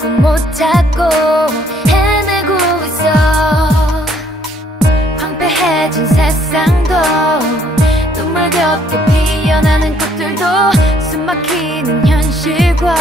꿈 못 찾고 헤매고 있어. 황폐해진 세상도 눈물 겹게 피어나는 꽃들도 숨막히는 현실과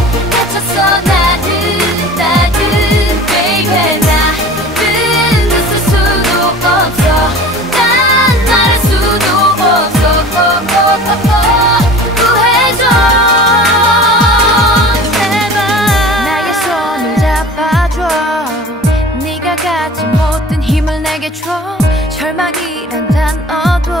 절망이란 단어도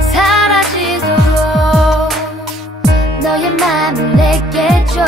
사라지도록 너의 맘을 내게 줘.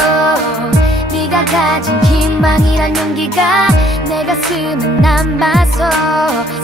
네가 가진 희망이란 용기가 내 가슴에 남아서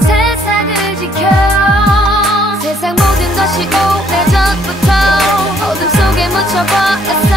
세상을 지켜. 세상 모든 것이 오래전부터 어둠 속에 묻혀버렸어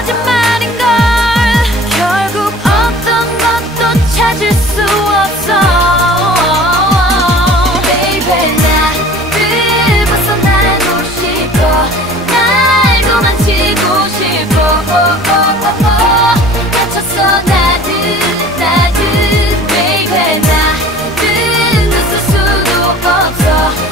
거짓말인 걸. 결국 어떤 것도 찾을 수 없어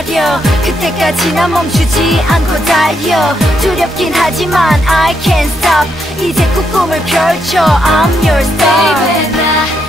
기다려. 그때까지 난 멈추지 않고 달려. 두렵긴 하지만 I can't stop. 이제 꼭 꿈을 펼쳐. I'm your star. Baby